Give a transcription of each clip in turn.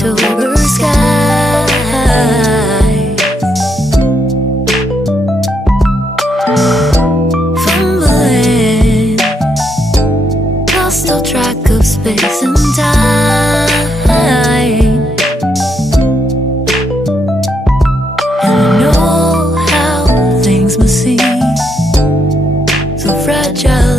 October sky.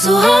So hard.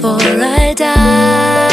before I die.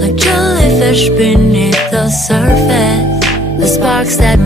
Like jellyfish beneath the surface The sparks that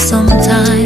sometime.